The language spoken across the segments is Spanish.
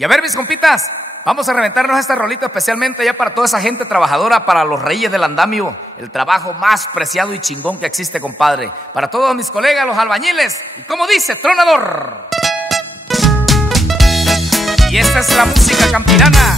Y a ver, mis compitas, vamos a reventarnos esta rolita especialmente ya para toda esa gente trabajadora, para los reyes del andamio, el trabajo más preciado y chingón que existe, compadre. Para todos mis colegas, los albañiles, y como dice, tronador. Y esta es la música campirana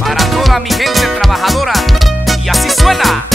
para toda mi gente trabajadora. Y así suena,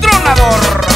tronador.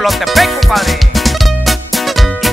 Colotepec, compadre.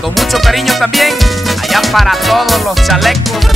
Con mucho cariño también, allá para todos los chalecos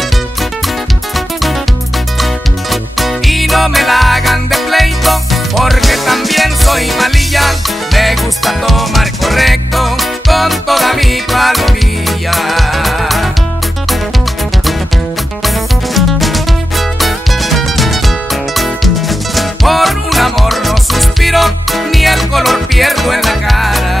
pierdo en la cara.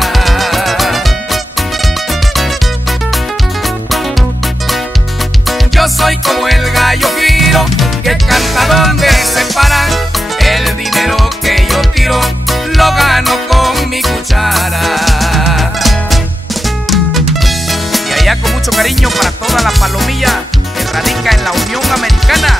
Yo soy como el gallo giro que canta donde se para. El dinero que yo tiro lo gano con mi cuchara. Y allá con mucho cariño para toda la palomilla que radica en la Unión Americana.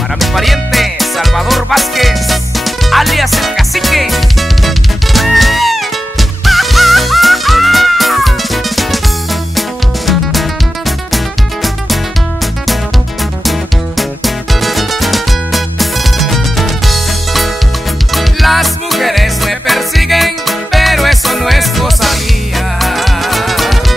Para mi pariente Salvador Vázquez.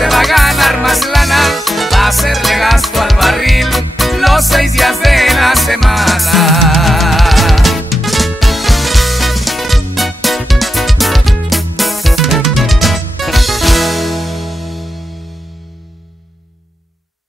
se va a ganar más la